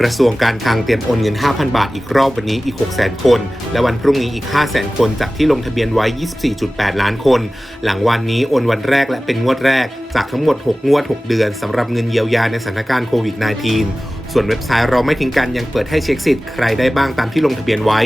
กระทรวงการคลังเตรียมโอนเงิน 5,000 บาทอีกรอบวันนี้อีก 600,000 คน และวันพรุ่งนี้อีก 500,000 คนจากที่ลงทะเบียนไว้ 24.8 ล้านคน หลังวันนี้โอนวันแรกและเป็นงวดแรก จากทั้งหมด 6 งวด 6 เดือนสำหรับเงินเยียวยาในสถานการณ์โควิด -19 ส่วนเว็บไซต์เราไม่ทิ้งกันยังเปิดให้เช็คสิทธิ์ใครได้บ้างตามที่ลงทะเบียนไว้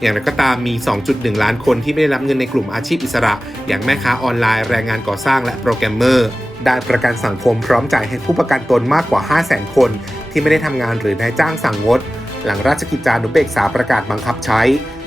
อย่างไรก็ตามมี 2.1 ล้านคนที่ไม่ได้รับเงินในกลุ่มอาชีพอิสระ อย่างแม่ค้าออนไลน์แรงงานก่อสร้างและโปรแกรมเมอร์ ได้ประกันสังคมพร้อมจ่ายให้ผู้ประกันตนมากกว่า 500,000 คน ที่ไม่ได้ทำงานหรือนายจ้างสั่งงด หลังราชกิจจานุเบกษาประกาศบังคับใช้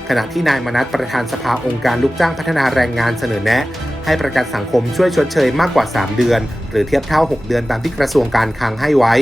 ขณะที่นายมนัสประธานสภาองค์การลูกจ้างพัฒนาแรงงานเสนอแนะ ให้ประกันสังคมช่วยชดเชยมากกว่า 3 เดือน หรือเทียบเท่า 6 เดือนตามที่กระทรวงการคลังให้ไว้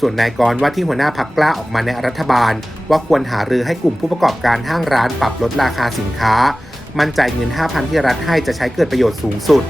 ส่วนนายกรว่าที่หัวหน้าพักกล้าออกมาในรัฐบาล ว่าควรหารือให้กลุ่มผู้ประกอบการห้างร้านปรับลดราคาสินค้า มั่นใจเงิน 5,000 ที่รัฐให้จะใช้เกิดประโยชน์สูงสุด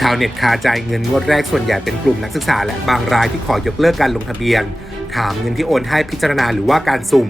ชาวเน็ตคาใจเงินงวดแรกส่วนใหญ่เป็นกลุ่มนักศึกษาและบางรายที่ขอยกเลิกการลงทะเบียน ถามเงินที่โอนให้พิจารณาหรือว่าการสุ่ม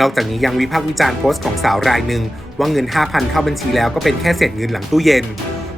นอกจากนี้ยังวิพากษ์วิจารณ์โพสต์ของสาวรายหนึ่งว่าเงิน 5,000 เข้าบัญชีแล้วก็เป็นแค่เศษเงินหลังตู้เย็น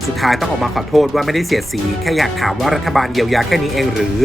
สุดท้ายต้องออกมาขอโทษว่าไม่ได้เสียสีแค่อยากถามว่ารัฐบาลเยียวยาแค่นี้เองหรือ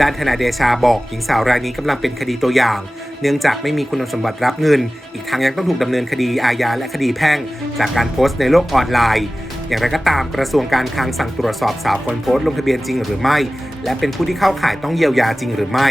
ด้านทนายเดชาบอกหญิงสาวรายนี้กำลังเป็นคดีตัวอย่าง เนื่องจากไม่มีคุณสมบัติรับเงิน อีกทั้งยังต้องถูกดำเนินคดีอาญาและคดีแพ่ง จากการโพสต์ในโลกออนไลน์ อย่างไรก็ตามกระทรวงการคลังสั่งตรวจสอบสาวคนโพสต์ลงทะเบียนจริงหรือไม่ และเป็นผู้ที่เข้าข่ายต้องเยียวยาจริงหรือไม่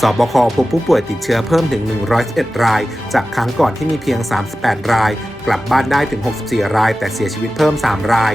สบคพบผู้ป่วยติดเชื้อเพิ่มถึง 111 ราย จากครั้งก่อนที่มีเพียง 38 ราย กลับบ้านได้ถึง 64 ราย แต่เสียชีวิตเพิ่ม 3 ราย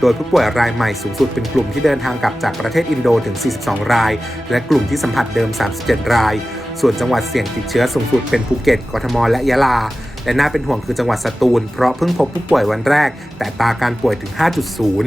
โดยผู้ป่วยรายใหม่สูงสุดเป็นกลุ่มที่เดินทางกลับจากประเทศอินโดถึง 42 ราย และกลุ่มที่สัมผัสเดิม 37 ราย ส่วนจังหวัดเสี่ยงติดเชื้อสูงสุดเป็นภูเก็ต กทม และยะลา และน่าเป็นห่วงคือจังหวัดสตูล เพราะเพิ่งพบผู้ป่วยวันแรก แต่ตาการป่วยถึง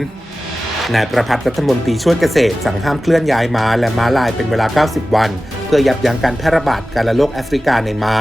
5.0 นายประพัฒน์รัฐมนตรีช่วยเกษตร สั่งห้ามเคลื่อนย้ายม้าและม้าลายเป็นเวลา 90 วัน เพื่อยับยั้งการแพร่ระบาดการระโรคแอฟริกาในม้า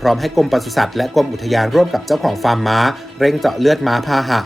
พร้อมให้กรมปศุสัตว์และกรมอุทยานร่วมกับเจ้าของฟาร์มม้า เร่งเจาะเลือดม้าพาหะ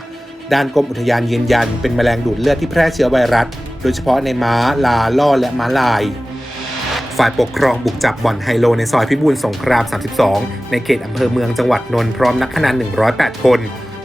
ด้านกรมอุทยานยืนยัน เป็นแมลงดูดเลือดที่แพร่เชื้อไวรัส โดยเฉพาะในม้า ลาล่อและม้าลาย ฝ่ายปกครองบุกจับบ่อนไฮโลในซอยพิบูลสงคราม 32 ในเขตอำเภอเมืองจังหวัดนนท์พร้อมนักพนัน 108 คน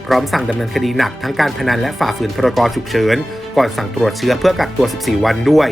พร้อมสั่งดำเนินคดีหนักทั้งการพนันและฝ่าฝืนพรกฉุกเฉิน ก่อนสั่งตรวจเชื้อเพื่อกักตัว 14 วันด้วย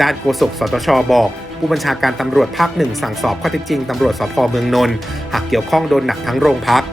ด้านโฆษกสตชบอก ผู้บัญชาการตำรวจภาคหนึ่งสั่งสอบข้อเท็จจริงตำรวจสพเมืองนนท์หากเกี่ยวข้องโดนหนักทั้งโรงพัก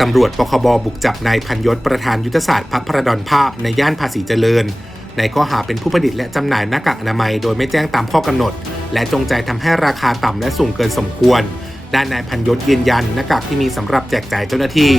ตำรวจปคบบุกจับนายพันยศประธานยุทธศาสตร์พักพระดอนภาพในย่านภาษีเจริญ ในข้อหาเป็นผู้ผลิตและจำหน่ายหน้ากากอนามัยโดยไม่แจ้งตามข้อกำหนด และจงใจทำให้ราคาต่ำและสูงเกินสมควร ด้านนายพันยศยืนยันหน้ากากที่มีสำหรับแจกจ่ายเจ้าหน้าที่